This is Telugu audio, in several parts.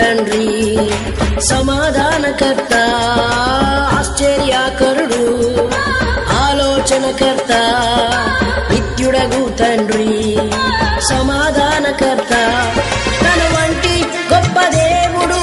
తండ్రి. సమాధానకర్త ఆశ్చర్యాకరుడు ఆలోచనకర్త నిత్యుడగు తండ్రి. సమాధానకర్త తన వంటి గొప్ప దేవుడు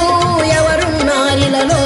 ఎవరున్నారిలలో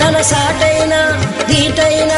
తన సాటైన దీటైన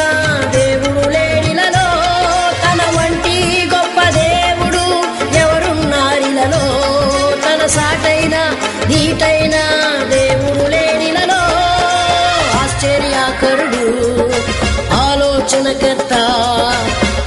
ఆలోచనకర్త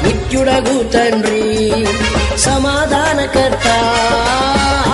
నిత్యుడగు తండ్రి సమాధానకర్త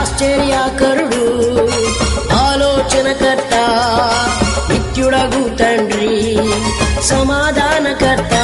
ఆశ్చర్యాకరుడు ఆలోచనకర్త నిత్యుడగు తండ్రి సమాధానకర్త.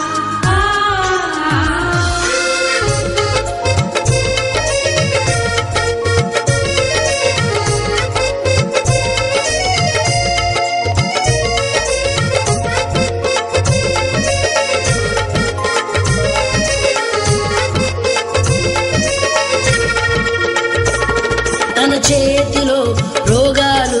చేతిలో రోగాలు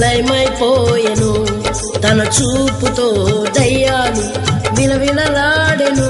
లయమైపోయెను. తన చూపుతో దయ్యాలు విలవిలలాడెను.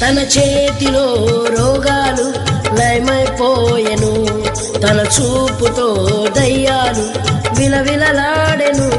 తన చేతిలో రోగాలు లయమైపోయెను. తన చూపుతో దయ్యాలు విలవిలలాడెను.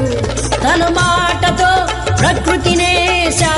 తన మాటతో ప్రకృతినే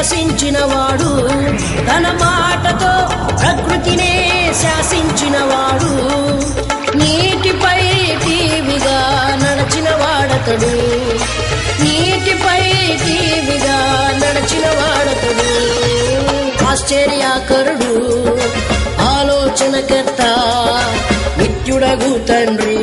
శాసించినవాడు తన మాటతో ప్రకృతినే శాసించినవాడు. నీటిపై టీవిగా నడచిన వాడతడు నీటిపై టీవిగా నడచిన వాడతడు ఆశ్చర్యకరుడు ఆలోచనకర్త నిత్యుడగు తండ్రి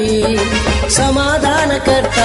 సమాధానకర్త.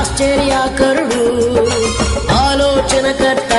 ఆశ్చర్యాకరుడు రక్షణకర్త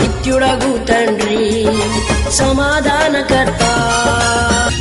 నిత్యుడగు తండ్రి సమాధానకర్త.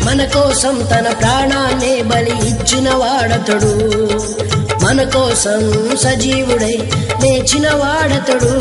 మన కోసం తన ప్రాణాన్నే బలి ఇచ్చిన వాడతడు. మన కోసం సజీవుడై నేచిన వాడతడు.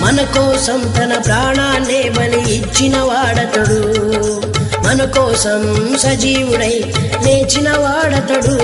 మన కోసం తన ప్రాణాన్నే బలి ఇచ్చిన వాడతడు. మన కోసం సజీవుడై లేచిన వాడతడు.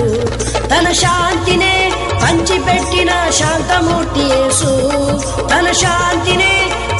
తన శాంతినే పంచిపెట్టిన శాంతమూర్తి యేసు. తన శాంతినే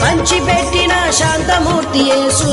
పంచిపెట్టిన శాంతమూర్తి యేసు.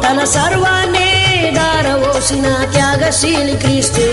తన సర్వాన్నే దారవోసిన త్యాగశీలి క్రీస్తు.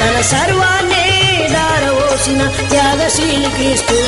తన సర్వాన్నే దారవోసిన త్యాగశీలి క్రీస్తు.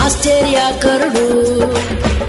ఆశ్చర్యకరుడు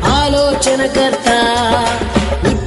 ఆలోచనకర్త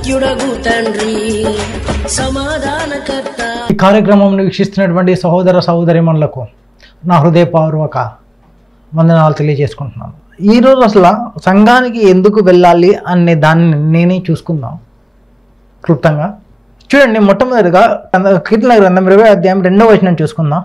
నిత్యుడగు తండ్రి సమాధానకర్త. ఈ కార్యక్రమం వీక్షిస్తున్నటువంటి సహోదర సహోదరిమణులకు నా హృదయపూర్వక వందనాలు తెలియజేసుకుంటున్నాను. ఈరోజు అసలు సంఘానికి ఎందుకు వెళ్ళాలి అనే దాన్ని నేనే చూసుకుందాం. క్లుప్తంగా చూడండి మొట్టమొదటిగా కీర్తన గ్రంథం ఇరవై అధ్యాయం రెండవ వచనం చూసుకుందాం.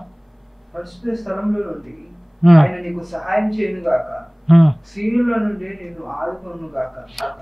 ఆయన నీకు సహాయం చేయను గాక హ్మ్. సీనుల నుండి నిన్ను ఆదుకొను గాక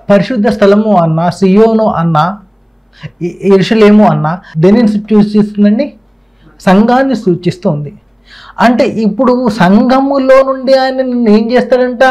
పరిశుద్ధ స్థలము అన్న సియోను అన్న ఎరుషలేము అన్న దేనిని సూచిస్తుందండి? సంఘాన్ని సూచిస్తుంది. అంటే ఇప్పుడు సంఘములో నుండి ఆయన నిన్ను ఏం చేస్తాడంట?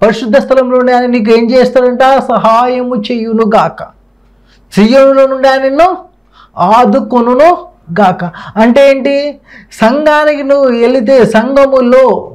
పరిశుద్ధ స్థలంలో నుండి ఆయన నీకు ఏం చేస్తాడంట? సహాయము చేయును గాక సియోనులో నుండి ఆయన నిన్ను ఆదుకొనును గాక. అంటే ఏంటి? సంఘానికి నువ్వు వెళితే సంఘములో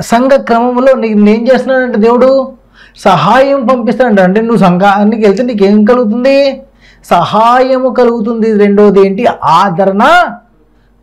సంఘ క్రమంలో నీకు ఏం చేస్తున్నాడంటే దేవుడు సహాయం పంపిస్తాడు అంటే నువ్వు సంఘానికి వెళ్తే నీకు ఏం కలుగుతుంది? సహాయము కలుగుతుంది. రెండోది ఏంటి? ఆదరణ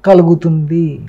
కలుగుతుంది.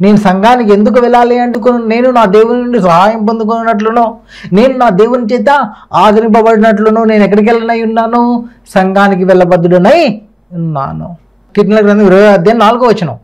నేను సంఘానికి ఎందుకు వెళ్ళాలి అంటుకుని? నేను నా దేవుని నుండి సహాయం పొందుకున్నట్లునో. నేను నా దేవుని చేత ఆదరింపబడినట్లునో. నేను ఎక్కడికి వెళ్ళనై ఉన్నాను? సంఘానికి వెళ్ళబద్దుడనై ఉన్నాను. కీర్తన గ్రంథం ఇరవై అధ్యాయం నాలుగో వచనం.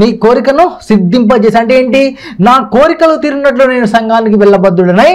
నీ కోరికను సిద్ధింపజేసి అంటే ఏంటి? నా కోరికలు తీరినట్లు నేను సంఘానికి వెళ్ళబద్దుడనై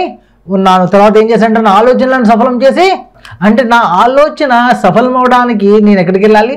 ఉన్నాను. తర్వాత ఏం చేశాడంటే నా ఆలోచనలను సఫలం చేసి అంటే నా ఆలోచన సఫలమవడానికి నేను ఎక్కడికి వెళ్ళాలి?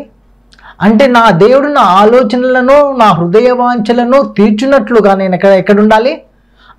అంటే నా దేవుడు నా ఆలోచనలను నా హృదయ వాంఛలను తీర్చున్నట్లుగా నేను ఎక్కడ ఎక్కడ ఉండాలి?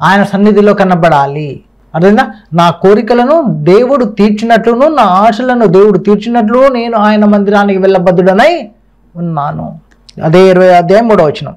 ఆయన సన్నిధిలో కనబడాలి. అర్థమైందా? నా కోరికలను దేవుడు తీర్చినట్లును నా ఆశలను దేవుడు తీర్చినట్లు నేను ఆయన మందిరానికి వెళ్ళబద్దుడనై ఉన్నాను. అదే ఇరవై అధ్యాయం మూడో వచనం.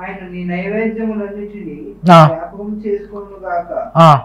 ఆయన నీ నైవేద్యములన్నిటినీ ఆ. జ్ఞాపకం చేసుకోను గాక. ఆ,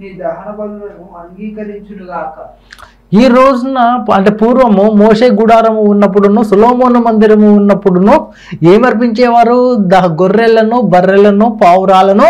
నీ దహన బలులను అంగీకరించును గాక. ఈ రోజున అంటే పూర్వము మోషే గుడారము ఉన్నప్పుడును సులోమోను మందిరము ఉన్నప్పుడును ఏమర్పించేవారు? దహ గొర్రెలను బర్రెలను పావురాలను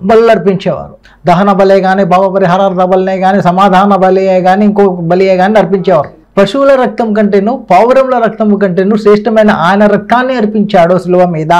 బలర్పించేవారు దహన బలే కానీ భావ పరిహారార్థ బలినే కానీ సమాధాన బలియే కానీ ఇంకో బలియే కానీ అర్పించేవారు. పశువుల రక్తం కంటేను పౌరముల రక్తం కంటేను శ్రేష్టమైన ఆయన రక్తాన్ని అర్పించాడు సులువ మీద.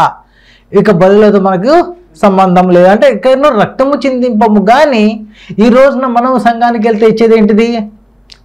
ఇక బలులతో మనకు సంబంధం లేదు. అంటే ఎక్కడో రక్తము చిందింపము కానీ ఈ రోజున మనం సంఘానికి వెళ్తే ఇచ్చేది ఏంటిది?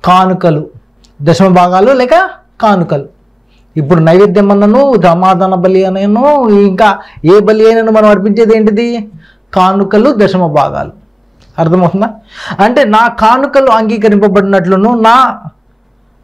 కానుకలు. దశమ భాగాలు లేక కానుకలు. ఇప్పుడు నైవేద్యం అన్నను సమాధాన బలి అనను ఇంకా ఏ బలి అయినను మనం అర్పించేది ఏంటిది? కానుకలు దశమ భాగాలు. అర్థమవుతుందా? అంటే నా కానుకలు అంగీకరింపబడినట్లును నా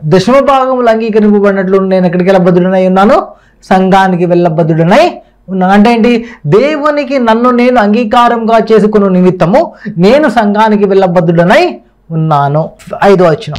దశమ భాగములు అంగీకరింపబడినట్లు నేను ఎక్కడికి వెళ్ళబద్దుడనై ఉన్నాను? సంఘానికి వెళ్ళబద్దుడనై ఉన్నాను. అంటే ఏంటి? దేవునికి నన్ను నేను అంగీకారంగా చేసుకున్న నిమిత్తము నేను సంఘానికి వెళ్ళబద్దుడనై ఉన్నాను. ఐదో వచ్చిన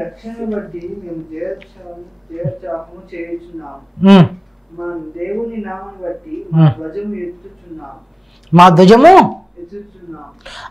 రక్షణ బట్టి మేము చేర్చాము చేర్చాము చేయుచున్నాము. మన దేవుని నామని బట్టి మా ఎత్తుచున్నాం. ధ్వజము?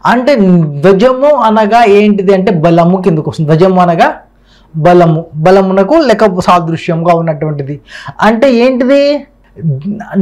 అంటే ధ్వజము అనగా ఏంటిది అంటే బలము కిందకు వస్తుంది. ధ్వజము అనగా బలము. బలమునకు లెక్క సాదృశ్యంగా ఉన్నటువంటిది. అంటే ఏంటిది?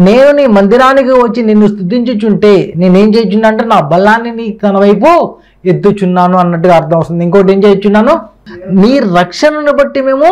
నేను నీ మందిరానికి వచ్చి నిన్ను స్థుతించుచుంటే నేనేం చేయుచున్నా అంటే నా బలాన్ని నీ తన వైపు ఎత్తుచున్నాను అన్నట్టుగా అర్థం వస్తుంది. ఇంకోటి ఏం చేయుచున్నాను? నీ రక్షణను బట్టి మేము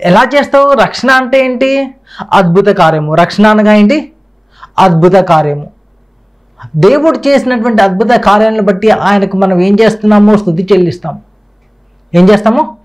ఎలా చేస్తావు? రక్షణ అంటే ఏంటి? అద్భుత కార్యము. రక్షణ అనగా ఏంటి? అద్భుత కార్యము. దేవుడు చేసినటువంటి అద్భుత కార్యాలను బట్టి ఆయనకు మనం ఏం చేస్తున్నామో స్థుతి చెల్లిస్తాం. ఏం చేస్తాము?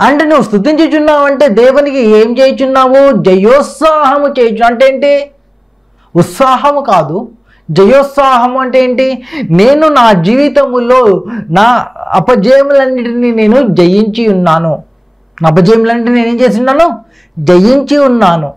అంటే నువ్వు స్థుతించుచున్నావు అంటే దేవునికి ఏం చేయుచున్నావు? జయోత్సాహము చేయుచు అంటే ఏంటి? ఉత్సాహము కాదు. జయోత్సాహము అంటే ఏంటి? నేను నా జీవితములో నా అపజయములన్నిటినీ నేను జయించి ఉన్నాను. నా అపజయములన్నిటిని నేను ఏం చేసి ఉన్నాను జయించి ఉన్నాను.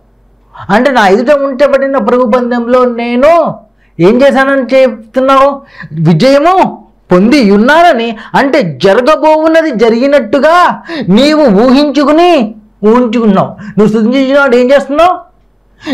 అంటే నా ఎదుట ఉంచబడిన పరుగు పందెంలో నేను ఏం చేశానని చెప్తున్నావు? విజయము పొంది ఉన్నానని. అంటే జరగబోవున్నది జరిగినట్టుగా నీవు ఊహించుకుని ఊహించుకున్నావు. నువ్వు స్థుతించినప్పుడు ఏం చేస్తున్నావు?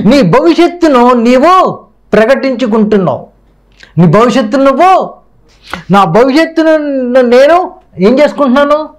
నీ భవిష్యత్తును నీవు ప్రకటించుకుంటున్నావు. నీ భవిష్యత్తు నువ్వు నా భవిష్యత్తును నేను ఏం చేసుకుంటున్నాను?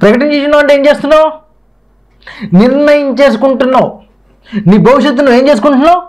ప్రకటించున్నావు అంటే ఏం చేస్తున్నావు? నిర్ణయం చేసుకుంటున్నావు. నీ భవిష్యత్తును ఏం చేసుకుంటున్నావు?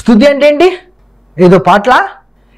స్థుతి అంటే ఏంటి? ఏదో పాటల?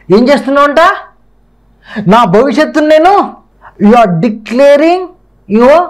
ఏం చేస్తున్నావు అంట నా భవిష్యత్తును నేను you are declaring your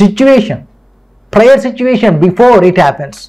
situation prior situation before it happens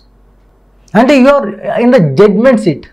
అంటే your in the judgement seat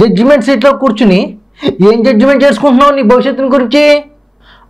judgement సీట్లో కూర్చుని ఏం జడ్జిమెంట్ చేసుకుంటున్నావు నీ భవిష్యత్తుని గురించి?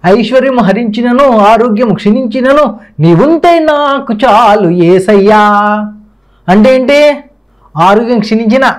ఐశ్వర్యం హరించినను ఆరోగ్యం క్షీణించినను నీవుంటే నాకు చాలు ఏసయ్యా. అంటే ఏంటి? ఆరోగ్యం క్షీణించిన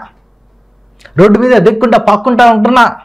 రోడ్డు మీద దిక్కుంటా పాక్కుంటా ఉంటున్నా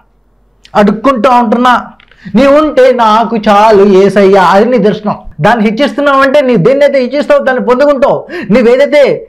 అడుక్కుంటా ఉంటున్నా నీ ఉంటే నాకు చాలు ఏసయ్యా అది నీ దర్శనం. దాన్ని హెచ్చిస్తున్నావు అంటే నీ దేన్నైతే హెచ్చిస్తావు దాన్ని పొందుకుంటావు. నీవేదైతే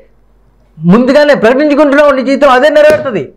ముందుగానే ప్రకటించుకుంటున్నావు నీ జీవితం అదే నెరవేరుతుంది.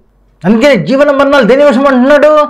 అందుకే జీవన మరణాలు దేని వశం అంటున్నాడు?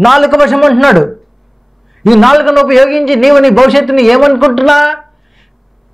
నాలుక వశం అంటున్నాడు. ఈ నాలుకను ఉపయోగించి నీవు నీ భవిష్యత్తుని ఏమనుకుంటున్నా?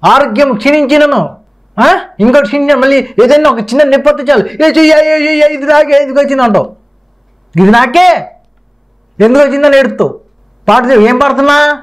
ఆరోగ్యం క్షీణించినను. ఆ? ఇంకోటి క్షీణించిన మళ్ళీ ఏదైనా ఒక చిన్న నిప్పత్తి చాలు. ఏ ఇది నాకే ఎందుకు వచ్చింది అంటావు? ఇది నాకే? ఎందుకు వచ్చిందని ఎడుతావు పాట ఏం పాడుతున్నా?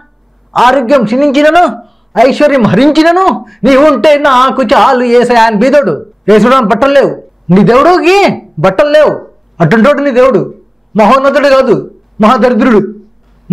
ఆరోగ్యం క్షీణించినను ఐశ్వర్యం హరించినను నీవు ఉంటే నాకు చాలు ఏసే ఆయన బీదోడు. వేసుకోవడానికి బట్టలు లేవు. నీ దేవుడుకి బట్టలు లేవు. అటుంటోడు నీ దేవుడు. మహోన్నతుడు కాదు. మహాదరిద్రుడు.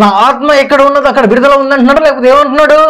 నా ఆత్మ ఎక్కడ ఉన్నదో అక్కడ విడుదల ఉందంటున్నాడు? లేకపోతే ఏమంటున్నాడు?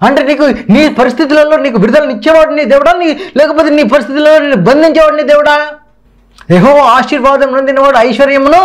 అంటే నీకు నీ పరిస్థితులలో నీకు విడుదలనిచ్చేవాడు నీ దేవుడా? నీ లేకపోతే నీ పరిస్థితులలో నేను బంధించేవాడు నీ దేవుడా? యహో ఆశీర్వాదం నొందినవాడు ఐశ్వర్యమును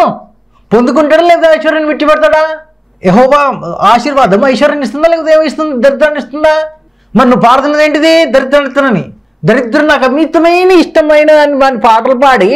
పొందుకుంటాడా లేదా ఐశ్వర్యాన్ని విడిచిపెడతాడా? యహోవా ఆశీర్వాదం ఐశ్వర్యం ఇస్తుందా లేకపోతే ఏమి ఇస్తుంది దరిద్రాన్ని ఇస్తుందా? మరి నువ్వు పాడుతున్నది ఏంటిది? దరిద్రాన్ని దరిద్రం నాకు అమితమైన ఇష్టమైన అని పాటలు పాడి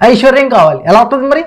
ఐశ్వర్యం కావాలి. ఎలా అవుతుంది మరి?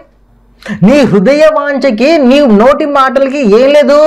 నీ హృదయ వాంఛకి నీ నోటి మాటలకి ఏం లేదు.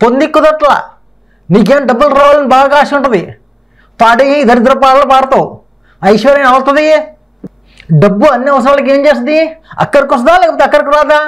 పొంది కుదట్లా నీకేం డబ్బులు రావాలని బాగా ఆశ ఉంటుంది. పాడి దరిద్ర పాటలు పాడతావు. ఐశ్వర్యం అవుతుంది. డబ్బు అన్ని అవసరాలకి ఏం చేస్తుంది? అక్కడికి వస్తుందా లేకపోతే అక్కడికి రాదా?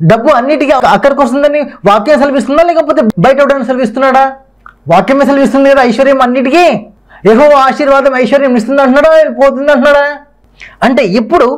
డబ్బు అన్నిటికీ అక్కడికి వస్తుందని వాక్యం సెలవిస్తుందా లేకపోతే బయట ఎవడైనా సెలవిస్తున్నాడా? వాక్యమే సెలవిస్తుంది కదా ఐశ్వర్యం అన్నిటికీ? ఏహో ఆశీర్వాదం ఐశ్వర్యం ఇస్తుంది అంటున్నాడా పోతుంది అంటున్నాడా అంటే ఇప్పుడు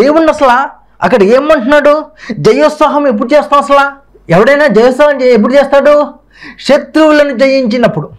దేవుణ్ణి అసలు అక్కడ ఏమంటున్నాడు? జయోత్సాహం ఎప్పుడు చేస్తాం అసలు? ఎవడైనా జయోత్సాహం ఎప్పుడు చేస్తాడు? శత్రువులను జయించినప్పుడు.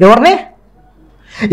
ఎవరిని?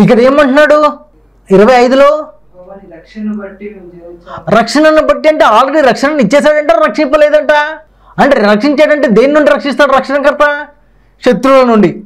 ఇక్కడ ఏమంటున్నాడు? ఇరవై ఐదులో? రక్షణను బట్టి అంటే ఆల్రెడీ రక్షణను ఇచ్చేసాడంట రక్షింపలేదంట. అంటే రక్షించాడంటే దేని నుండి రక్షిస్తాడు రక్షణకర్త? శత్రువుల నుండి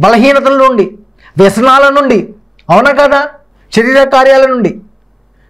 బలహీనతల నుండి వ్యసనాల నుండి. అవునా కదా? శరీర కార్యాల నుండి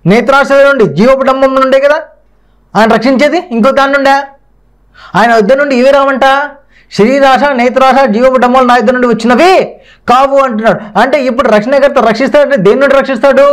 నేత్రాశల నుండి జీవపడంబం నుండే కదా? ఆయన రక్షించేది? ఇంకో దాని నుండా ఆయన యుద్ధ నుండి ఇవే రావంట? శరీరాశ నేత్రాశ జీవపడంబాలు నా యుద్ధ నుండి వచ్చినవి కావు అంటున్నాడు. అంటే ఇప్పుడు రక్షణకర్త రక్షిస్తాడంటే దేని నుండి రక్షిస్తాడు?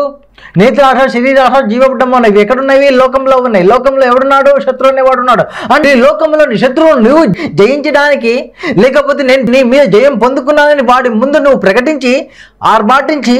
నేత్రాశ శరీరాశ జీవపడంబం ఇవి ఎక్కడున్నవి? లోకంలో ఉన్నాయి. లోకంలో ఎవడున్నాడు? శత్రువు అనేవాడు ఉన్నాడు అంటే ఈ లోకంలోని శత్రువు నువ్వు జయించడానికి లేకపోతే నేను నీ మీద జయం పొందుకున్నానని వాడి ముందు నువ్వు ప్రకటించి ఆర్భాటించి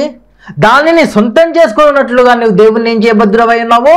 దానిని సొంతం చేసుకున్నట్లుగా నువ్వు దేవుని ఏం చేయబద్దుడవై ఉన్నావు?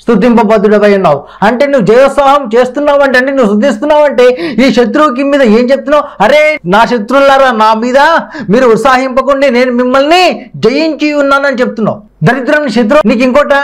స్థుతింపబద్ధుడవై ఉన్నావు. అంటే నువ్వు జయోత్సాహం చేస్తున్నావు అంటే అంటే నువ్వు శుద్ధిస్తున్నావు అంటే ఈ శత్రువుకి మీద ఏం చెప్తున్నావు? అరే నా శత్రువులారా నా మీద మీరు ఉత్సాహింపకుండా నేను మిమ్మల్ని జయించి ఉన్నానని చెప్తున్నావు. దరిద్రం శత్రువు నీకు ఇంకోట?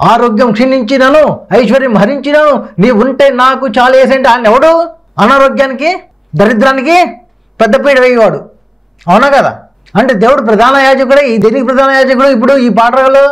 ఆరోగ్యం క్షీణించినను ఐశ్వర్యం హరించినను నీ ఉంటే నాకు చాలా వేసేంటి? ఆయన ఎవడు? అనారోగ్యానికి దరిద్రానికి పెద్దపీడ వేయవాడు. అవునా కదా? అంటే దేవుడు ప్రధాన యాజకుడే ఈ దేనికి ప్రధాన యాజకుడు? ఇప్పుడు ఈ పాటలు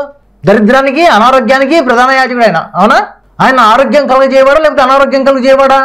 దరిద్రానికి అనారోగ్యానికి ప్రధాన యాజకుడు ఆయన. అవునా? ఆయన ఆరోగ్యం కలుగజేయవాడా లేకపోతే అనారోగ్యం కలుగజేయవాడా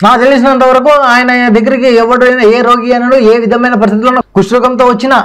నాకు తెలిసినంత వరకు ఆయన దగ్గరికి ఎవడైనా ఏ రోగి అయినాడు ఏ విధమైన పరిస్థితుల్లో కుష్ఠరోగంతో వచ్చినా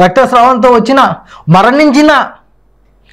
రక్తస్రావంతో వచ్చినా మరణించినా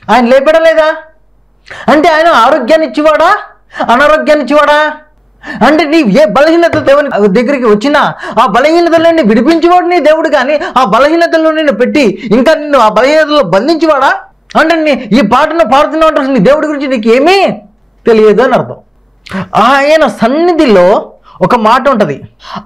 ఆయన లేపడం లేదా? అంటే ఆయన ఆరోగ్యాన్ని ఇచ్చివాడా? అనారోగ్యాన్ని ఇచ్చివాడా? అంటే నీ ఏ బలహీనత దేవుని దగ్గరికి వచ్చినా ఆ బలహీనతలో నిన్ను విడిపించేవాడు నీ దేవుడు కానీ ఆ బలహీనతలో నిన్ను పెట్టి ఇంకా నిన్ను ఆ బలహీనతలో బంధించేవాడా? అంటే నీ ఈ పాటను పాడుతున్నావు అంటే నీ దేవుడి గురించి నీకు ఏమీ తెలియదు అని అర్థం. ఆయన సన్నిధిలో ఒక మాట ఉంటుంది.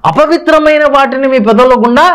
అపవిత్రమైన వాటిని మీ పెదవులో గుండా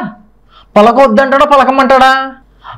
పలకొద్దంటాడా పలకమంటాడా?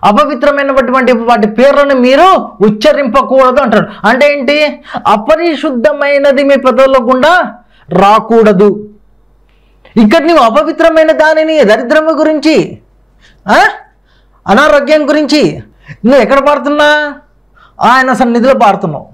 అపవిత్రమైనటువంటి వాటి పేర్లను మీరు ఉచ్చరింపకూడదు అంటాడు. అంటే ఏంటి? అపరిశుద్ధమైనది మీ పెదవుల గుండా రాకూడదు. ఇక్కడ నువ్వు అపవిత్రమైన దానిని దరిద్రము గురించి అనారోగ్యం గురించి నువ్వు ఎక్కడ పాడుతున్నా? ఆయన సన్నిధిలో పాడుతున్నావు.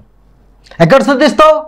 ఎక్కడ శుద్ధిస్తావు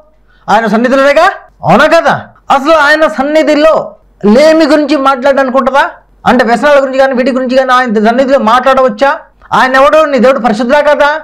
ఆయన సన్నిధిలోనేగా? అవునా కదా? అసలు ఆయన సన్నిధిలో లేమి గురించి మాట్లాడనుకుంటుందా అంటే వ్యసనాల గురించి కానీ వీటి గురించి కానీ ఆయన సన్నిధిలో మాట్లాడవచ్చా? ఆయన ఎవడు? నీ దేవుడు పరిశుద్ధుడా కదా?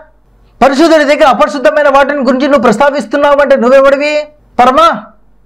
పరిశుద్ధుడి దగ్గర అపరిశుద్ధమైన వాటిని గురించి నువ్వు ప్రస్తావిస్తున్నావు అంటే నువ్వెవడివి? పరమా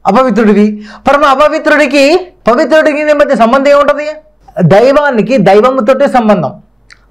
అపవిత్రుడివి. పరమ అపవిత్రుడికి పవిత్రుడికి మధ్య సంబంధం ఏముంటుంది? దైవానికి దైవముతోటే సంబంధం.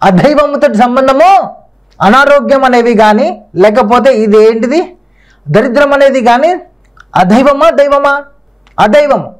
అదైవముతోటి సంబంధము అనారోగ్యం అనేవి కానీ లేకపోతే ఇది ఏంటిది దరిద్రం అనేది కానీ అదైవమా దైవమా? అదైవము.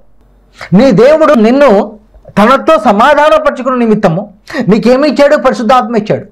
నీ దేవుడు నిన్ను తనతో సమాధానపరచుకున్న నిమిత్తము నీకేమి ఇచ్చాడు? పరిశుద్ధాత్మ ఇచ్చాడు.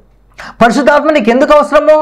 పరిశుద్ధాత్మ నీకు ఎందుకు అవసరము?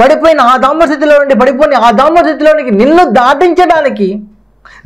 పడిపోయిన ఆ స్థితిలో నుండి పడిపోయిన ఆ స్థితిలోనికి నిన్ను దాటించడానికి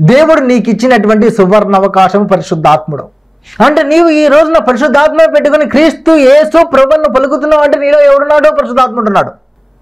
దేవుడు నీకు ఇచ్చినటువంటి సువర్ణ అవకాశం పరిశుద్ధాత్ముడు. అంటే నీవు ఈ రోజున పరిశుద్ధాత్మ పెట్టుకుని క్రీస్తు ఏసు ప్రభును పలుకుతున్నావు అంటే నీలో ఎవడున్నాడో పరిశుద్ధాత్మ ఉన్నాడు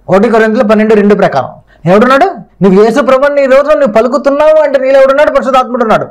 ఒకటి కొరింతలు పన్నెండు రెండు ప్రకారం. ఎవడున్నాడు? నువ్వు యేసు ప్రభుని ఈ రోజు నువ్వు పలుకుతున్నావు అంటే నీలో ఎవడున్నాడు? పరిశుధాత్ముడు ఉన్నాడు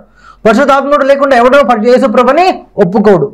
పరిశుధాత్ముడు లేకుండా ఎవడో యేసు ప్రభుని ఒప్పుకోడు.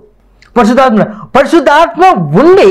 పరిశుద్ధాత్మ పరిశుద్ధాత్మ ఉండి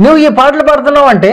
నువ్వు ఈ పాటలు పాడుతున్నావు అంటే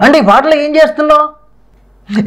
అంటే ఈ పాటలు ఏం చేస్తున్నావు?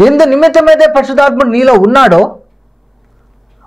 ఎందు నిమిత్తమైతే పరిశుధాత్ముడు నీలో ఉన్నాడో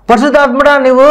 పరిశుధాత్ముడా నువ్వు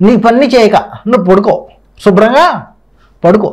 నీ పని చేయక నువ్వు పడుకో. శుభ్రంగా పడుకో.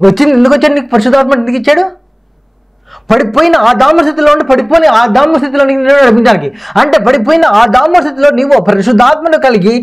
వచ్చింది ఎందుకు వచ్చాడు నీకు? పరిశుధాత్మ ఎందుకు ఇచ్చాడు? పడిపోయిన ఆ దామ స్థితిలో ఉండి పడిపోయిన ఆ దామ స్థితిలో నీకు నడిపించడానికి అంటే పడిపోయిన ఆ దామ స్థితిలో నీవు పరిశుద్ధాత్మను కలిగి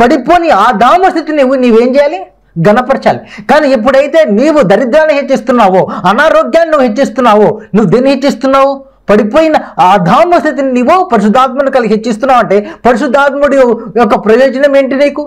పడిపోని ఆ దామ స్థితి నువ్వు నీవేం చేయాలి? గణపరచాలి కానీ ఎప్పుడైతే నీవు దరిద్రాన్ని హెచ్చిస్తున్నావో అనారోగ్యాన్ని నువ్వు హెచ్చిస్తున్నావో నువ్వు దేన్ని హెచ్చిస్తున్నావు? పడిపోయిన ఆ ధామ స్థితిని నీవు పరిశుద్ధాత్మను కలిగి హెచ్చిస్తున్నావు అంటే పరిశుద్ధాత్ముడి యొక్క ప్రయోజనం ఏంటి నీకు?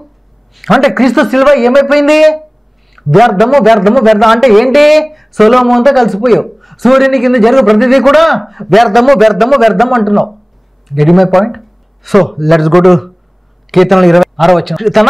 అంటే క్రీస్తు శిల్వ ఏమైపోయింది? వ్యర్థము వ్యర్థము వ్యర్థం అంటే ఏంటి? సొలోమోన్తో కలిసిపోయావు. సూర్యుని కింద జరుగు ప్రతిదీ కూడా వ్యర్థము వ్యర్థము వ్యర్థము అంటున్నావు. Get my point so let's go to కీర్తనలు ఇరవై ఆరో వచ్చిన తన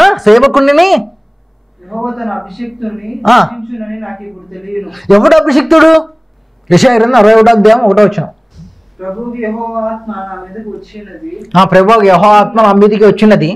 తెలియను. ఎవడు అభిషిక్తుడు? యశా ఇరవై అరవై ఒకటో అధ్యాయం ఒకటో వచ్చిన ప్రభు యహో ఆత్మ నా మీదికి వచ్చినది.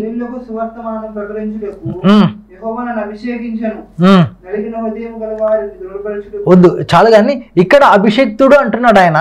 వద్దు చాలు కానీ ఇక్కడ అభిషిక్తుడు అంటున్నాడు ఆయన.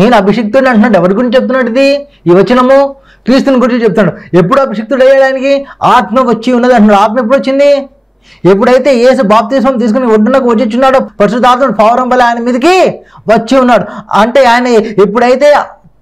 నేను అభిషిక్తుడు అంటున్నాడు. ఎవరి గురించి చెప్తున్నాడు ఇది? ఈ వచనము క్రీస్తుని గురించి చెప్తున్నాడు. ఎప్పుడు అభిషిక్తుడు అయ్యడానికి ఆత్మ వచ్చి ఉన్నది అంటున్నాడు. ఆత్మ ఎప్పుడు వచ్చింది? ఎప్పుడైతే యేసు బాప్తిస్మం తీసుకుని ఒడ్డునకు వచ్చిచున్నాడో పరిశుద్ధాత్ముడు పౌరం వల్ల ఆయన మీదకి వచ్చి ఉన్నాడు. అంటే ఆయన ఎప్పుడైతే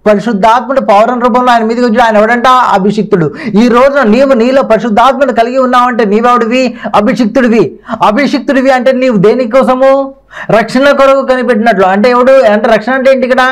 పరిశుద్ధాత్ముడు పౌరం రూపంలో ఆయన మీదకి వచ్చి ఆయన ఎవడంట? అభిషిక్తుడు. ఈ రోజున నీవు నీలో పరిశుద్ధాత్మను కలిగి ఉన్నావంటే నీవెవడివి? అభిషిక్తుడివి. అభిషిక్తుడివి అంటే నీవు దేనికోసము రక్షణ కొరకు కనిపెట్టినట్లు. అంటే ఎవడు? అంటే రక్షణ అంటే ఏంటి ఇక్కడ?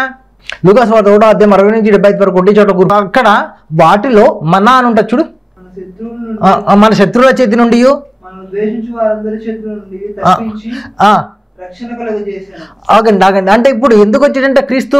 లూకాస్ వార్త ఒకటో అధ్యాయం అరవై నుంచి డెబ్బై వరకు ఒకటి చోట. అక్కడ వాటిలో మన్నా అని ఉంటుంది చూడు. మన శత్రువుల మన చేతి నుండి మనం ద్వేషించు వారందరి శత్రువుల నుండి తప్పించి రక్షణ కలుగజేశాను ఆగండి ఆగండి. అంటే ఇప్పుడు ఎందుకు వచ్చిందంటే క్రీస్తు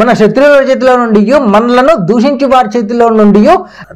మన శత్రువుల చేతిలో నుండి మనలను దూషించి వారి చేతిలో నుండి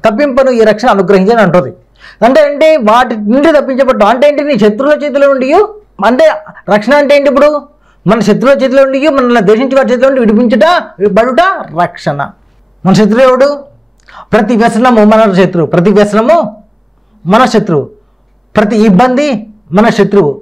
తప్పింపను ఈ రక్షణ అనుగ్రహించని అంటుంది. అంటే ఏంటి? వాటి నుండి తప్పించబట్టు అంటే ఏంటి? నీ శత్రువుల చేతిలో నుండి అంటే రక్షణ అంటే ఏంటి ఇప్పుడు? మన శత్రువుల చేతిలో నుండి మనల్ని దూషించి వారి చేతిలో నుండి విడిపించుట బడుట రక్షణ. మన శత్రువు ఎవడు? ప్రతి వ్యసనము మన శత్రువు. ప్రతి వ్యసనము మన శత్రువు. ప్రతి ఇబ్బంది మన శత్రువు.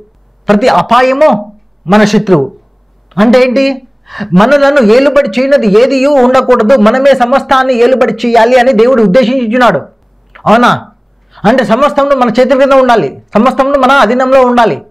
ప్రతి అపాయము మన శత్రువు. అంటే ఏంటి? మనలను ఏలుబడి చేయనది ఏది ఉండకూడదు. మనమే సమస్తాన్ని ఏలుబడి చేయాలి అని దేవుడు ఉద్దేశించున్నాడు అవునా? అంటే సమస్తమును మన చేతుల కింద ఉండాలి. సమస్తమును మన అధీనంలో ఉండాలి.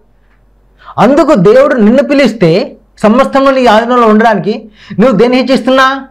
అందుకు దేవుడు నిన్ను పిలిస్తే సమస్తంలో నీ ఆధీనంలో ఉండడానికి నువ్వు దేన్ని హెచ్చిస్తున్నా?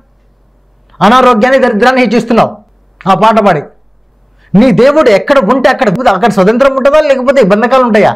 అనారోగ్యాన్ని దరిద్రాన్ని హెచ్చిస్తున్నావు. ఆ పాట పాడి. నీ దేవుడు ఎక్కడ ఉంటే అక్కడ అక్కడ స్వతంత్రం ఉంటుందా? లేకపోతే బంధకాలు ఉంటాయా?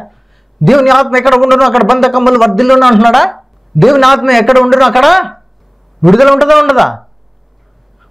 దేవుని ఆత్మ ఎక్కడ ఉండను? అక్కడ బంధకములు వర్ధిల్లును అంటున్నాడా? దేవుని ఆత్మ ఎక్కడ ఉండను? అక్కడ విడుదల ఉంటుందా ఉండదా?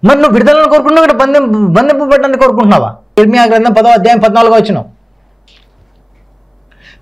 మరి నువ్వు విడుదలను కోరుకుంటున్నావు? ఇక్కడ బంధం బంధింపబడ్డాన్ని కోరుకుంటున్నావా? ఇర్మియా గ్రంథం పదో అధ్యాయం పద్నాలుగో వచ్చిన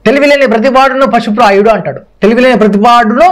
తెలివిలేని ప్రతిపాడును పశుప్రాయుడు అంటాడు. తెలివిలేని ప్రతిపాడును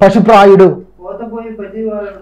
పశుప్రాయుడు.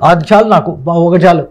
అది చాలు నాకు ఒక చాలు.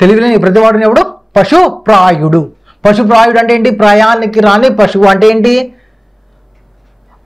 తెలివిలేని ప్రతివాడుని ఎవడు? పశుప్రాయుడు. పశుప్రాయుడు అంటే ఏంటి? ప్రాయానికి రాని పశువు అంటే ఏంటి?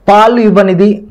పాలు ఇవ్వనిది.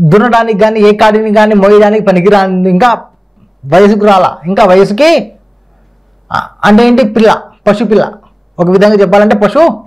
దున్నడానికి కానీ ఏ కాడిని కానీ మోయడానికి పనికిరాని ఇంకా వయసుకు రాలా. ఇంకా వయసుకి అంటే ఏంటి? పిల్ల పశు పిల్ల. ఒక విధంగా చెప్పాలంటే పశు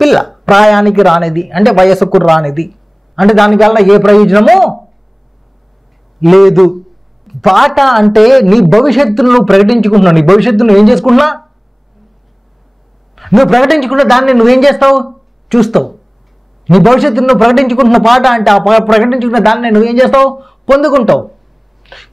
పిల్ల. ప్రాయానికి రానిది. అంటే వయసుకు రానిది. అంటే దానివల్ల ఏ ప్రయోజనము? లేదు. పాట అంటే నీ భవిష్యత్తును నువ్వు ప్రకటించుకుంటున్నావు. నీ భవిష్యత్తును నువ్వు ఏం చేసుకుంటున్నా? నువ్వు ప్రకటించుకున్న దాన్ని నువ్వేం చేస్తావు? చూస్తావు. నీ భవిష్యత్తును నువ్వు ప్రకటించుకుంటున్న పాట అంటే ఆ ప్రకటించుకున్న దాన్ని నువ్వేం చేస్తావు? పొందుకుంటావు.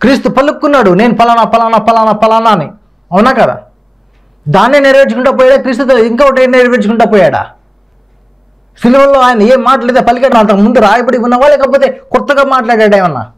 క్రీస్తు పలుక్కున్నాడు నేను ఫలానా ఫలానా ఫలానా ఫలానా అని. అవునా కదా? దాన్నే నెరవేర్చుకుంటా పోయాడా? క్రీస్తుతో ఇంకొకటి నెరవేర్చుకుంటా పోయాడా? సిలువల్లో ఆయన ఏం మాట్లాడితే పలికాడు అంతకు ముందు రాయబడి ఉన్నవా? లేకపోతే కొత్తగా మాట్లాడాడు ఏమన్నా?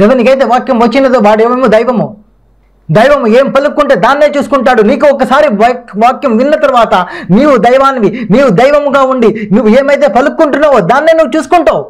ఎవరికైతే వాక్యం వచ్చినదో వాడు ఏమేమో దైవము? దైవము ఏం పలుక్కుంటే దాన్నే చూసుకుంటాడు. నీకు ఒకసారి వాక్- వాక్యం విన్న తర్వాత నీవు దైవానివి నీవు దైవముగా ఉండి నువ్వు ఏమైతే పలుక్కుంటున్నావో దాన్నే నువ్వు చూసుకుంటావు.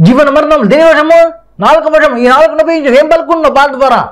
జీవన మరణం దేని వశము? నాలుగు వశం ఈ నాలుగు ఉపయోగించి ఏం పలుకున్నావు బాధ ద్వారా?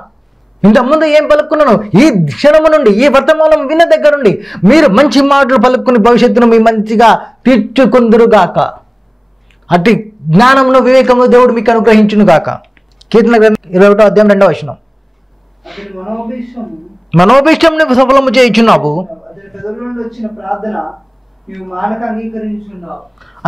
ఇంతకుముందు ఏం పలుక్కున్నాను? ఈ క్షణము నుండి ఈ వర్తమానం విన్న దగ్గర నుండి మీరు మంచి మాటలు పలుక్కుని భవిష్యత్తును మీ మంచిగా తీర్చుకుందురుగాక. అతి జ్ఞానమును వివేకమును దేవుడు మీకు అనుగ్రహించునుగాక. గాక కీర్తన గ్రంథం ఇరవై ఒకటో అధ్యాయం రెండవ వచనం. మనోభీష్టం సఫలము చేయించున్నావు.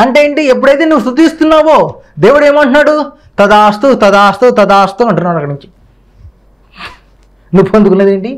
అంటే ఏంటి? ఎప్పుడైతే నువ్వు స్థుతిస్తున్నావో దేవుడు ఏమంటున్నాడు? తదాస్తు తదాస్తు తదాస్తు అంటున్నాడు అక్కడి నుంచి. నువ్వు పొందుకున్నది ఏంటి?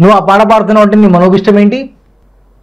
నువ్వు ఆ పాట పాడుతున్నావు అంటే నీ మనోభిష్టం ఏంటి?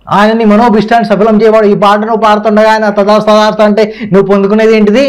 ఆయన నీ మనోభిష్టాన్ని సఫలం చేయవాడు. ఈ పాట నువ్వు పాడుతుండగా ఆయన తదాస్తు తదాస్తు అంటే నువ్వు పొందుకునేది ఏంటిది?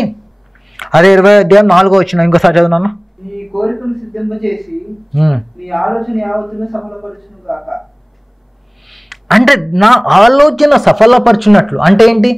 అదే ఇరవై అధ్యాయం నాలుగో వచ్చిన ఇంకోసారి చదువున్నాను నీ కోరికను సిద్ధింపచేసి ఉమ్. నీ ఆలోచన యావత్తును సఫలపరచును గాక. అంటే నా ఆలోచన సఫలపరచున్నట్లు అంటే ఏంటి?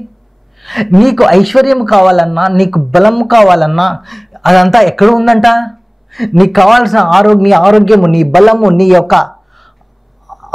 నీకు ఐశ్వర్యం కావాలన్నా నీకు బలం కావాలన్నా అదంతా ఎక్కడ ఉందంట? నీకు కావాల్సిన ఆరోగ్య నీ ఆరోగ్యము నీ బలము నీ యొక్క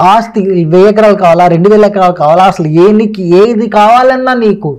ఆస్తి వెయ్యి ఎకరాలు కావాలా రెండు వేల ఎకరాలు కావాలా అసలు ఏ నీకు ఏది కావాలన్నా నీకు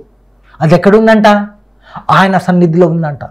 అది ఎక్కడుందంట ఆయన సన్నిధిలో ఉందంట.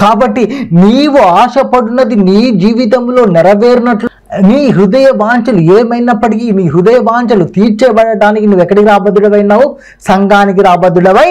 కాబట్టి నీవు ఆశపడినది నీ జీవితంలో నెరవేరినట్లు నీ హృదయ వాంఛలు ఏమైనప్పటికీ నీ హృదయ వాంఛలు తీర్చబడటానికి నువ్వు ఎక్కడికి రాబద్దుడవైనావు సంఘానికి రాబద్దుడవై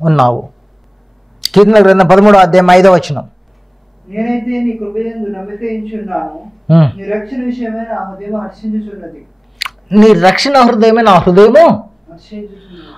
ఉన్నావు. కీర్తన గ్రంథం పదమూడో అధ్యాయం ఐదో వచ్చిన నేనైతే నీ కృపయందు రక్షణ విషయమే నా హృదయం హర్షించుచున్నది. నీ రక్షణ హృదయమే నా హృదయము?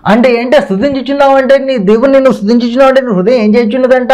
అంటే ఏంటో? స్థుతించుచున్నావు అంటే నీ దేవుని నిన్ను స్థుతించుచున్నావు అంటే నీ హృదయం ఏం చేయించున్నదంట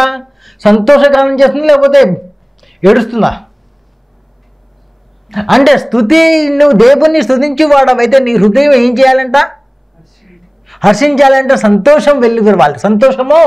సంతోషగానం చేస్తుంది లేకపోతే ఏడుస్తుందా? అంటే స్థుతి నువ్వు దేవుణ్ణి స్థుతించి వాడవైతే నీ హృదయం ఏం చేయాలంట? హర్షించాలంటే. సంతోషం వెళ్ళి విరవాలి సంతోషము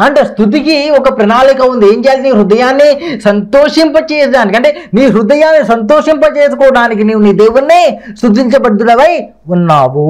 అంటే స్థుతికి ఒక ప్రణాళిక ఉంది. ఏం చేయాలి? నీ హృదయాన్ని సంతోషింపచేయడానికి. అంటే నీ హృదయాన్ని సంతోషింపచేసుకోవడానికి నీవు నీ దేవుణ్ణి స్థుతించబడుతుడవై ఉన్నావు.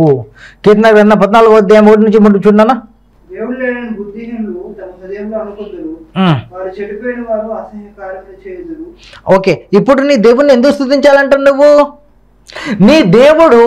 కీర్తన గ్రంథం పద్నాలుగో అధ్యాయం ఒకటి నుంచి ముందు చూడనా ఓకే. ఇప్పుడు నీ దేవుణ్ణి ఎందుకు స్థుతించాలంట నువ్వు నీ దేవుడు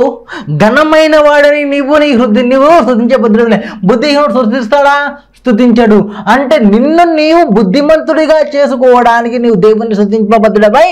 ఘనమైన వాడని నీవు నీ హృదయ నువ్వు స్థుతించబద్దులే బుద్ధిహీనుడు స్థుతిస్తాడా స్థుతించడు అంటే నిన్ను నీవు బుద్ధిమంతుడిగా చేసుకోవడానికి నీవు దేవుని స్థుతింపబద్దుడపై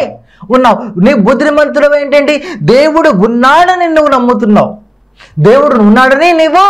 ఉన్నావు. నీ బుద్ధిమంతుడు ఏంటంటే దేవుడు ఉన్నాడని నువ్వు నమ్ముతున్నావు. దేవుడు ఉన్నాడని నీవు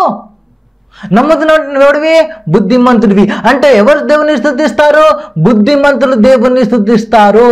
నమ్ముతున్నాడు నువ్వెవడివి బుద్ధిమంతుడివి. అంటే ఎవరు దేవుని స్థుతిస్తారు బుద్ధిమంతులు దేవుని స్థుతిస్తారు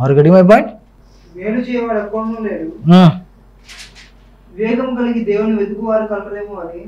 మై పాయింట్. మేలు చేయవాడు లేడు. వివేకం కలిగి దేవుని వెతుకువారు కలరేమో అని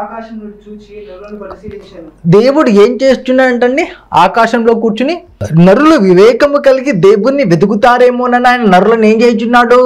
ఆకాశం నుండి చూచి నరులను పరిశీలించాను. దేవుడు ఏం చేస్తున్నాడంటండి? ఆకాశంలో కూర్చుని నరులు వివేకము కలిగి దేవుణ్ణి వెతుకుతారేమోనని ఆయన నరులను ఏం చేస్తున్నాడు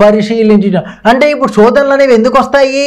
పరిశీలించున్నాడు అంటే ఇప్పుడు శోధనలు అనేవి ఎందుకు వస్తాయి?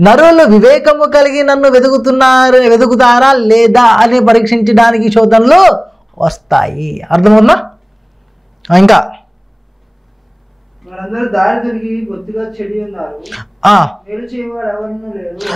నరులు వివేకము కలిగి నన్ను వెతుకుతున్నారు వెతుకుతారా లేదా అని పరీక్షించడానికి శోధనలు వస్తాయి. అర్థమవుతుందా? ఇంకా మనందరూ దారి దొరికి బొత్తిగా చెడి ఉన్నారు ఆ, మేలు చేయవాడు ఎవరినూ లేడు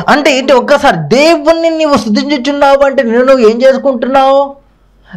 అంటే ఏంటి ఒక్కసారి దేవుణ్ణి నీవు స్థుతించుచున్నావు అంటే నేను నువ్వు ఏం చేసుకుంటున్నావు?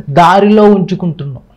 దారిలో ఉంచుకుంటున్నావు.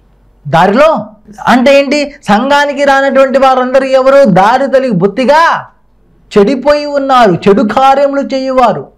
దారిలో? అంటే ఏంటి? సంఘానికి రానటువంటి వారందరూ ఎవరు? దారి తొలగి బొత్తిగా చెడిపోయి ఉన్నారు. చెడు కార్యములు చేయువారు.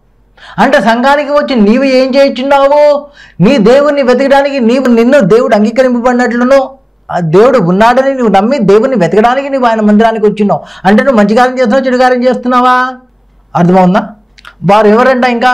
అంటే సంఘానికి వచ్చి నీవు ఏం చేయుచున్నావు? నీ దేవుణ్ణి వెతకడానికి నీవు నిన్ను దేవుడు అంగీకరింపబడినట్లును. ఆ దేవుడు ఉన్నాడని నువ్వు నమ్మి దేవుణ్ణి వెతకడానికి నువ్వు ఆయన మందిరానికి వచ్చినావు. అంటే నువ్వు మంచి కార్యం చేస్తున్నావు చెడు కార్యం చేస్తున్నావా? అర్థమవుందా వారు ఎవరంట ఇంకా?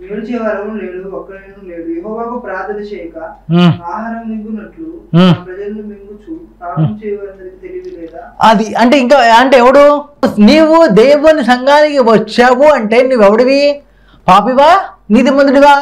మేలు చేయవారు ఎవరు లేడు ఒక్కడైనా లేడు. యెహోవాకు ప్రార్థన చేయక ఉమ్, ఆహారం మింగునట్లు. నా ప్రజలను మింగుచు పాపం చేయవారికి తెలివి లేదా అది అంటే ఇంకా అంటే ఎవడు? నీవు దేవుని సంఘానికి వచ్చావు అంటే నువ్వెవడివి? పాపివా? నీతిమంతుడివా?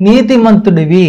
నీతిమంతుడివి.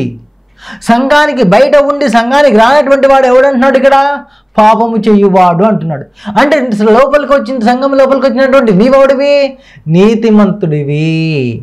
సంఘానికి బయట ఉండి సంఘానికి రానటువంటి వాడు ఎవడంటున్నాడు ఇక్కడ? పాపము చేయువాడు అంటున్నాడు. అంటే లోపలికి వచ్చిన సంఘం లోపలికి వచ్చినటువంటి నీవెవడివి? నీతిమంతుడివి.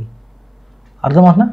అర్థమవుతుందా?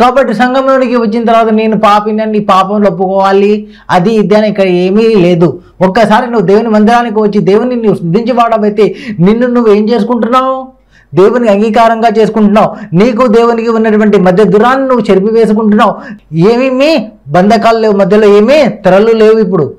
కాబట్టి సంఘంలోనికి వచ్చిన తర్వాత నేను పాపిని నీ పాపంలో ఒప్పుకోవాలి. అది ఇది అని ఇక్కడ ఏమీ లేదు. ఒక్కసారి నువ్వు దేవుని మందిరానికి వచ్చి దేవుని నువ్వు స్థుతించి వాడమైతే నిన్ను నువ్వు ఏం చేసుకుంటున్నావు? దేవునికి అంగీకారంగా చేసుకుంటున్నావు. నీకు దేవునికి ఉన్నటువంటి మధ్య దూరాన్ని నువ్వు చెరిపి వేసుకుంటున్నావు. ఏమేమి బంధకాలు లేవు మధ్యలో ఏమీ తెరలు లేవు ఇప్పుడు.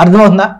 అర్థమవుతుందా?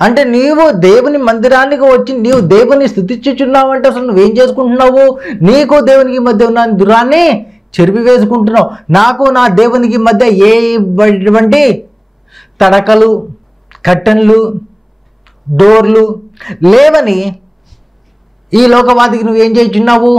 అంటే నీవు దేవుని మందిరానికి వచ్చి నీవు దేవుని స్థుతించుచున్నావు అంటే అసలు నువ్వేం చేసుకుంటున్నావు? నీకు దేవునికి మధ్య ఉన్న దురాన్ని చెరిపి వేసుకుంటున్నావు. నాకు నా దేవునికి మధ్య ఏ ఇటువంటి తడకలు కట్టెన్లు డోర్లు లేవని ఈ లోకవాదికి నువ్వు ఏం చేయుచున్నావు?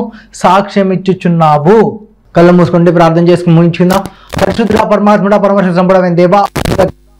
సాక్ష్యం ఇచ్చుచున్నావు కళ్ళు మూసుకుంటే ప్రార్థన చేసుకుని ముగించుకుందాం. పరిశుద్ధ పరమాత్ముడ పరమర్శ సంపడమైన దేవా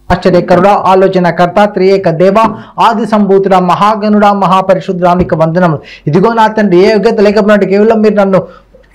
ఆశ్చర్యకరుడా ఆలోచనకర్త త్రియేక దేవ ఆది సంభూతుడ మహాగణుడ మహాపరిశుద్ధుడానికి వందనములు. ఇదిగో నా తండ్రి ఏ యోగ్యత లేకపోయినట్టు కేవలం మీరు నన్ను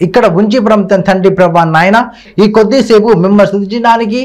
ఇక్కడ ఉంచి ప్రభుత్వం తండ్రి ప్రభా నాయన ఈ కొద్దిసేపు మిమ్మల్ని సృజించడానికి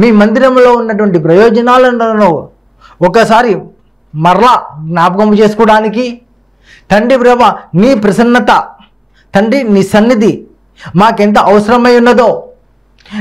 మీ మందిరంలో ఉన్నటువంటి ప్రయోజనాలను ఒకసారి మరలా జ్ఞాపకం చేసుకోవడానికి తండ్రి ప్రభ నీ ప్రసన్నత తండ్రి నీ సన్నిధి మాకెంత అవసరమై ఉన్నదో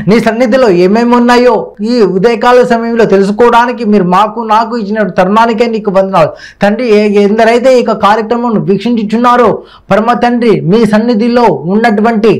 నీ సన్నిధిలో ఏమేమి ఉన్నాయో ఈ ఉదయకాల సమయంలో తెలుసుకోవడానికి మీరు మాకు నాకు ఇచ్చిన తరుణానికే నీకు వందనాలు. తండ్రి ఎందరైతే ఈ కార్యక్రమం వీక్షించుచున్నారో పరమ తండ్రి మీ సన్నిధిలో ఉన్నటువంటి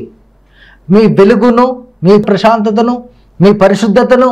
మీ వెలుగును మీ ప్రశాంతతను మీ పరిశుద్ధతను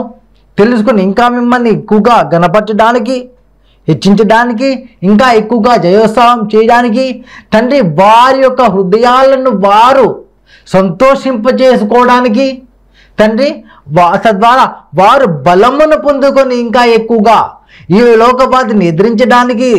తెలుసుకుని ఇంకా మిమ్మల్ని ఎక్కువగా గణపరచడానికి హెచ్చించడానికి ఇంకా ఎక్కువగా జయోత్సవం చేయడానికి తండ్రి వారి యొక్క హృదయాలను వారు సంతోషింపచేసుకోవడానికి తండ్రి వా- తద్వారా వారు బలమును పొందుకొని ఇంకా ఎక్కువగా ఈ లోకపాతిని ఎదిరించడానికి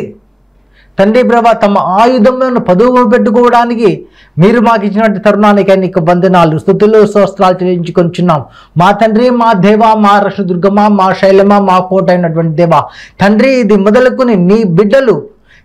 తండ్రి ప్రభా తమ ఆయుధములను పదువు పెట్టుకోవడానికి మీరు మాకు ఇచ్చినటువంటి తరుణానికి నీకు బంధనాలు స్థుతులు శోస్త్రాలు చెల్లించుకొంచున్నాం మా తండ్రి మా దేవ మా రక్ష మా శైలమ మా కోట అయినటువంటి దేవ. తండ్రి ఇది మొదలుకొని నీ బిడ్డలు.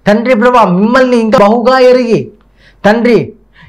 తండ్రి ప్రభా మిమ్మల్ని ఇంకా బహుగా ఎరిగి తండ్రి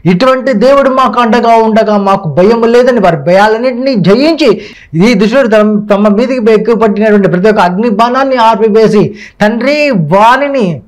ఇటువంటి దేవుడు మాకు అండగా ఉండగా మాకు భయం లేదని వారి భయాలన్నింటినీ జయించి ఈ దుష్టుడు తమ తమ మీదకి ఎక్కువ పట్టినటువంటి ప్రతి ఒక్క అగ్ని బాణాన్ని ఆర్పివేసి తండ్రి వాణిని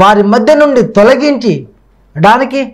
వారి మధ్య నుండి తొలగించి డానికి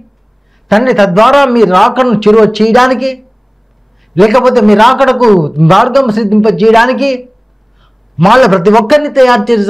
తండ్రి తద్వారా మీ రాకను చెరువ చేయడానికి లేకపోతే మీ రాకడకు మార్గం సిద్ధింప చేయడానికి మాలో ప్రతి ఒక్కరిని తయారు చేసి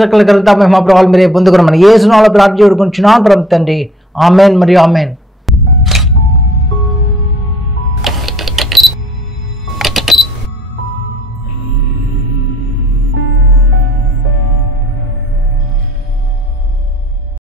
మా ప్రభావాలు మీరే పొందుకున్నాం మన ఏ సునాలో ప్రార్థన చేసుకుంటున్నాం పరం తండ్రి. ఆమెన్. మరియు ఆమెన్.